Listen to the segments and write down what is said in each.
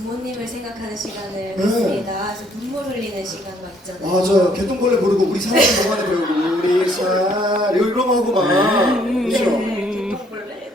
부모님을 생각하는 시간을 네. 갖습니다. 그래서 눈물 흘리는 시간 맞잖아요. 맞아요. 개똥벌레 부르고 우리 사랑은 동안에 배우고 우리 사 이런 거 하고 막 그렇죠. 네,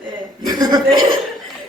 네. 네.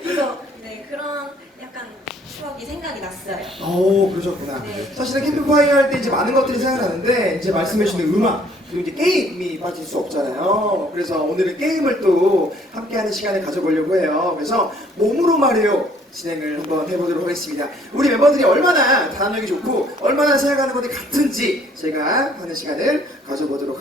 그래서 네 그런 약간 추억이 생각이 났어요. 오 그러셨구나. 네. 사실은 캠핑파이어 할 때 이제 많은 것들이 생각나는데 이제 말씀해주신 음악 그리고 이제 게임이 빠질 수 없잖아요. 그래서 오늘은 게임을 또 함께하는 시간을 가져보려고 해요. 그래서 몸으로 말해요. 진행을 한번 해보도록 하겠습니다. 우리 멤버들이 얼마나 단어력이 좋고 얼마나 생각하는 것이 같은지 제가 하는 시간을 가져보도록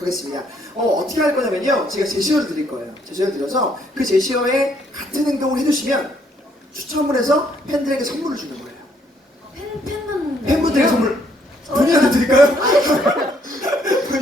하겠습니다. 어, 어떻게 할 거냐면요. 제가 제시어를 드릴 거예요. 제시어를 드려서 그 제시어에 같은 행동을 해주시면 추첨을 해서 팬들에게 선물을 주는 거예요. 팬 팬분 팬분들에게 선물 본인한테 드릴까요?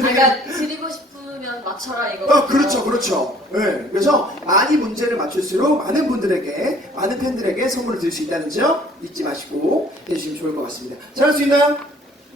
아까 드리고 싶으면 맞춰라 이거. 아, 그렇죠, 그렇죠. 네, 그래서 많이 문제를 맞출수록 많은 분들에게, 많은 팬들에게 선물을 드릴 수 있다는 점 잊지 마시고 해주시면 좋을 것 같습니다. 잘할 수 있나요?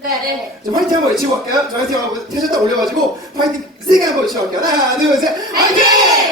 네. 네. 자, 화이팅 한번 외치고 갈게요. 저 화이팅 하고 태셨딱 올려가지고 화이팅 세게 한번 외쳐갈게요. 하나, 둘, 셋. 화이팅!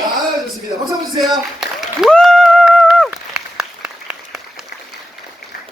아, 좋습니다. 박수 한번 주세요.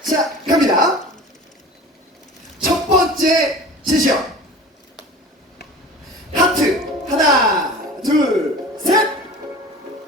자, 갑니다. 첫 번째 제시어. 하트. 하나, 둘, 셋.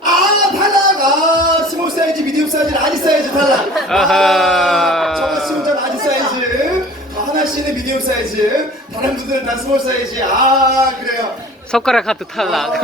아, 탈락. 아, 스몰 사이즈, 미디움 사이즈, 라지 사이즈 탈락. 아, 정아 씨 혼자 라지 사이즈. 아, 하나 씨는 미디움 사이즈. 다른 분들은 다 스몰 사이즈. 아, 그래요. 손가락 하트 탈락.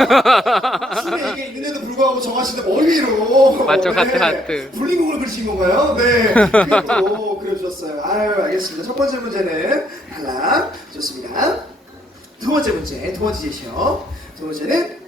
이게 있는데도 불구하고 정아 씨는 머리 위로 맞죠, 하트, 하트. 불린공을 그리신 건가요? 네. 그게 또 그려주셨어요. 아유, 알겠습니다. 첫 번째 문제는 탈락. 좋습니다. 두 번째 문제, 두 번째 제시어. 두 번째는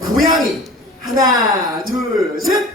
고양이. 하나, 둘, 셋.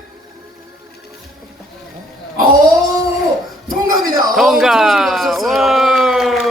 오. 오, 통과. 정신 없었어요. 와.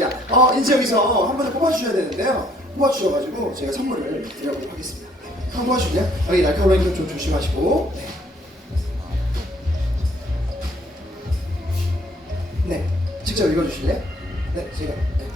좋습니다. 어, 이제 여기서 한 번에 뽑아주셔야 되는데요. 뽑아주셔가지고 제가 선물을 드려보도록 하겠습니다. 한번 뽑아주실래요? 여기 날카로우니까 좀 조심하시고. 네. 네. 직접 읽어주실래요? 네, 제가. 네.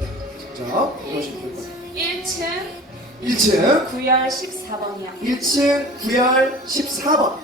네. 직접 읽어주시면 것 같아요. 1층 1층, 9열 14번이야. 1층 9열 14번.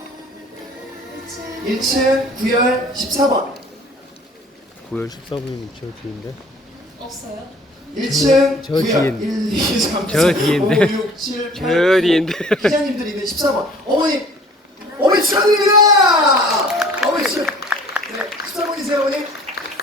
1층 9열 14번. 9월 14분이면 저 뒤인데? 없어요? 1층 저 9열 뒤엔- 1, 2, 3, 4, 저 뒤인데. 5, 6, 7, 8, 저 뒤인데. 기자님들이 있는 14번. 어머니 어머니 축하드립니다! 어머니 축 네, 14번이세요 어머니?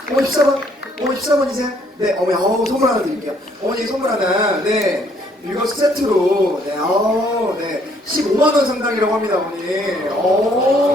어머니 14번 어머니 14번이세요? 네 어머니 어우 선물 하나 드릴게요. 어머니 선물 하나. 네 이거 세트로. 네 어우 네. 15만 원 상당이라고 합니다 어머니. 오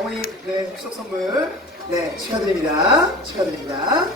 어머니, 네, 추석 선물, 네, 축하드립니다. 축하드립니다.